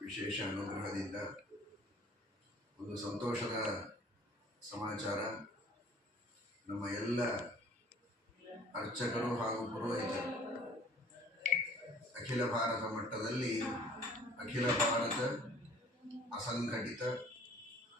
ವಿಶೇಷ ಅನುಗ್ರಹದಿಂದ ಒಂದು ಸಂತೋಷದ ಸಮಾಚಾರ. ನಮ್ಮ ಎಲ್ಲ ಅರ್ಚಕರು ಹಾಗೂ ಪುರೋಹಿತರು ಅಖಿಲ ಭಾರತ ಮಟ್ಟದಲ್ಲಿ ಅಖಿಲ ಭಾರತ ಅಸಂಘಟಿತ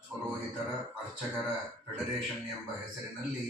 ಪುರೋಹಿತರ ಅರ್ಚಕರ ಫೆಡರೇಷನ್ ಎಂಬ ಹೆಸರಿನಲ್ಲಿ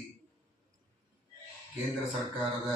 ಕೇಂದ್ರ ಸರ್ಕಾರದ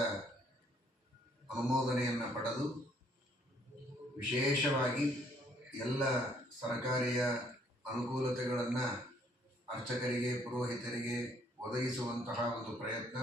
ಅನುಮೋದನೆಯನ್ನು ಪಡೆದು ವಿಶೇಷವಾಗಿ ಎಲ್ಲ ಸರಕಾರಿಯ ಅನುಕೂಲತೆಗಳನ್ನು ಅರ್ಚಕರಿಗೆ, ಪುರೋಹಿತರಿಗೆ ಒದಗಿಸುವಂತಹ ಒಂದು ಪ್ರಯತ್ನ.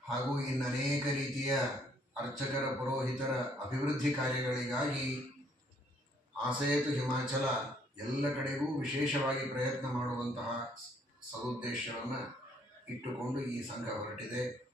ಹಾಗೂ ಇನ್ನು ಅನೇಕ ರೀತಿಯ ಅರ್ಚಕರ, ಪುರೋಹಿತರ ಅಭಿವೃದ್ಧಿ ಕಾರ್ಯಗಳಿಗಾಗಿ ಆಸೇತು ಹಿಮಾಚಲ ಎಲ್ಲ ಕಡೆಗೂ ವಿಶೇಷವಾಗಿ ಪ್ರಯತ್ನ ಮಾಡುವಂತಹ ಸದುದ್ದೇಶವನ್ನು ಇಟ್ಟುಕೊಂಡು ಈ ಸಂಘ ಹೊರಟಿದೆ.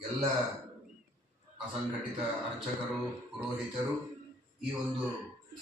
ಎಲ್ಲ ಅಸಂಘಟಿತ ಅರ್ಚಕರು, ಪುರೋಹಿತರು ಈ ಒಂದು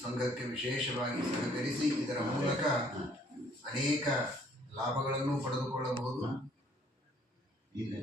ಸಂಘಕ್ಕೆ ವಿಶೇಷವಾಗಿ ಸಹಕರಿಸಿ ಇದರ ಮೂಲಕ ಅನೇಕ ಲಾಭಗಳನ್ನು ಪಡೆದುಕೊಳ್ಳಬಹುದು.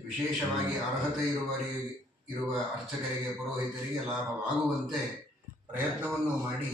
ವಿಶೇಷವಾಗಿ ಅರ್ಹತೆ ಇರುವ ಇರುವ ಅರ್ಚಕರಿಗೆ, ಪುರೋಹಿತರಿಗೆ ಲಾಭವಾಗುವಂತೆ ಪ್ರಯತ್ನವನ್ನು ಮಾಡಿ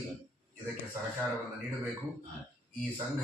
ಇದಕ್ಕೆ ಸಹಕಾರವನ್ನು ನೀಡಬೇಕು. ಈ ಸಂಘ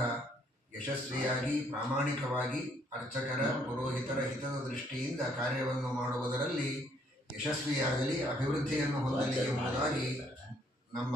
ಯಶಸ್ವಿಯಾಗಿ, ಪ್ರಾಮಾಣಿಕವಾಗಿ ಅರ್ಚಕರ, ಪುರೋಹಿತರ ಹಿತದ ದೃಷ್ಟಿಯಿಂದ ಕಾರ್ಯವನ್ನು ಮಾಡುವುದರಲ್ಲಿ ಯಶಸ್ವಿಯಾಗಲಿ ಅಭಿವೃದ್ಧಿಯನ್ನು ಹೊಂದಲಿ ಎಂಬುದಾಗಿ ನಮ್ಮ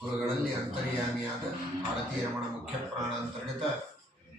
ಗುರುಗಳಲ್ಲಿ ಅಂತರ್ಯಾಮಿಯಾದ ಭಾರತೀಯ ರಮಣ ಮುಖ್ಯ ಪ್ರಾಣಾಂತರ್ಗತ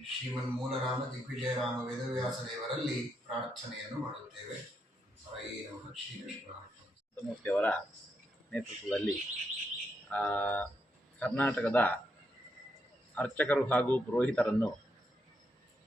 ಶ್ರೀಮನ್ ಮೂಲರಾಮ ದಿಗ್ವಿಜಯರಾಮ ವೇದವ್ಯಾಸ ದೇವರಲ್ಲಿ ಪ್ರಾರ್ಥನೆಯನ್ನು ಮಾಡುತ್ತೇವೆ. ಶ್ರೀಕೃಷ್ಣ ಮೂರ್ತಿಯವರ ನೇತೃತ್ವದಲ್ಲಿ ಕರ್ನಾಟಕದ ಅರ್ಚಕರು ಹಾಗೂ ಪುರೋಹಿತರನ್ನು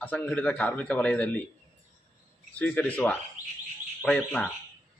ಅಸಂಘಟಿತ ಕಾರ್ಮಿಕ ವಲಯದಲ್ಲಿ ಸ್ವೀಕರಿಸುವ ಪ್ರಯತ್ನ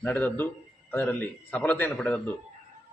ನಡೆದದ್ದು ಅದರಲ್ಲಿ ಸಫಲತೆಯನ್ನು ಪಡೆದದ್ದು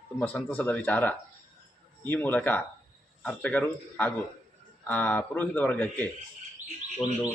ತುಂಬ ಸಂತಸದ ವಿಚಾರ. ಈ ಮೂಲಕ ಅರ್ಚಕರು ಹಾಗೂ ಆ, ಪುರೋಹಿತ ವರ್ಗಕ್ಕೆ ಒಂದು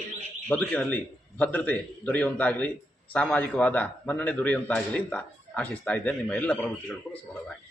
ಬದುಕಿನಲ್ಲಿ ಭದ್ರತೆ ದೊರೆಯುವಂತಾಗಲಿ ಸಾಮಾಜಿಕವಾದ ಮನ್ನಣೆ ದೊರೆಯುವಂತಾಗಲಿ ಅಂತ ಆಶಿಸ್ತಾ ಇದ್ದೇನೆ. ನಿಮ್ಮ ಎಲ್ಲ ಪ್ರವೃತ್ತಿಗಳು ಕೂಡ ಸಫಲವಾಗಿ.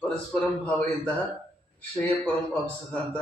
ಪರಸ್ಪರಂ ಇಂತಹ ಶ್ರೇಯ ಪರಂ ವಾಪಸದ ಅಂತ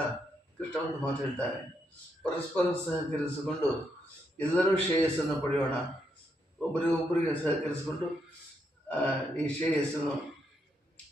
ಕೃಷ್ಣ ಒಂದು ಮಾತು ಹೇಳ್ತಾರೆ. ಪರಸ್ಪರ ಸಹಕರಿಸಿಕೊಂಡು ಎಲ್ಲರೂ ಶ್ರೇಯಸ್ಸನ್ನು ಪಡೆಯೋಣ. ಒಬ್ಬರಿಗೊಬ್ಬರಿಗೆ ಸಹಕರಿಸಿಕೊಂಡು ಆ, ಈ ಶ್ರೇಯಸ್ಸನ್ನು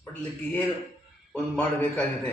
ಪಡಲಿಕ್ಕೆ ಏನು ಒಂದು ಮಾಡಬೇಕಾಗಿದೆ?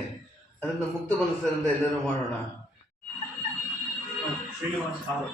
ಅದನ್ನು ಮುಕ್ತ ಮನಸ್ಸಿನಿಂದ ಎಲ್ಲರೂ ಮಾಡೋಣ. ಶ್ರೀನಿವಾಸ್ ಅವರು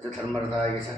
ಸತ್ಯಧರ್ಮರದಾಯ ಸ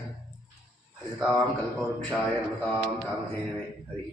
ಹರಿತಾಂ ಕಲ್ಪವೃಕ್ಷಾಯ ನಮತಾಂ ಕಾಮಧೇನವೇ ಹರಿ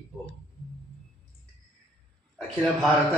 ಅಖಿಲ ಭಾರತ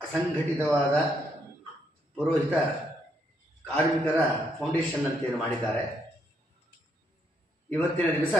ಅಸಂಘಟಿತವಾದ ಪುರೋಹಿತ ಕಾರ್ಮಿಕರ ಫೌಂಡೇಶನ್ ಅಂತೇನು ಮಾಡಿದ್ದಾರೆ. ಇವತ್ತಿನ ದಿವಸ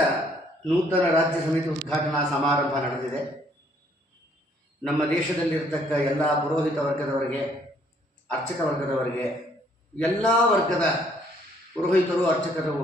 ನೂತನ ರಾಜ್ಯ ಸಮಿತಿ ಉದ್ಘಾಟನಾ ಸಮಾರಂಭ ನಡೆದಿದೆ. ನಮ್ಮ ದೇಶದಲ್ಲಿರ್ತಕ್ಕ ಎಲ್ಲ ಪುರೋಹಿತ ವರ್ಗದವರಿಗೆ, ಅರ್ಚಕ ವರ್ಗದವರಿಗೆ, ಎಲ್ಲ ವರ್ಗದ ಪುರೋಹಿತರು, ಅರ್ಚಕರು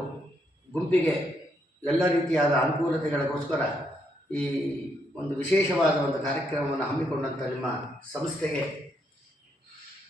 ಗುಂಪಿಗೆ ಎಲ್ಲ ರೀತಿಯಾದ ಅನುಕೂಲತೆಗಳಿಗೋಸ್ಕರ ಈ ಒಂದು ವಿಶೇಷವಾದ ಒಂದು ಕಾರ್ಯಕ್ರಮವನ್ನು ಹಮ್ಮಿಕೊಂಡಂಥ ನಿಮ್ಮ ಸಂಸ್ಥೆಗೆ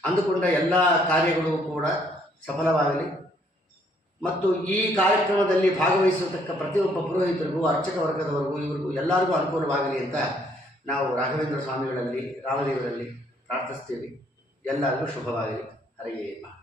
ಅಂದುಕೊಂಡ ಎಲ್ಲ ಕಾರ್ಯಗಳು ಕೂಡ ಸಫಲವಾಗಲಿ. ಮತ್ತು ಈ ಕಾರ್ಯಕ್ರಮದಲ್ಲಿ ಭಾಗವಹಿಸತಕ್ಕ ಪ್ರತಿಯೊಬ್ಬ ಪುರೋಹಿತರಿಗೂ, ಅರ್ಚಕ ವರ್ಗದವರೆಗೂ, ಇವರಿಗೂ ಎಲ್ಲರಿಗೂ ಅನುಕೂಲವಾಗಲಿ ಅಂತ ನಾವು ರಾಘವೇಂದ್ರ ಸ್ವಾಮಿಗಳಲ್ಲಿ, ರಾಮದೇವರಲ್ಲಿ ಪ್ರಾರ್ಥಿಸ್ತೀವಿ. ಎಲ್ಲರಿಗೂ ಶುಭವಾಗಲಿ. ಹರೆಯೇ ನಮಃ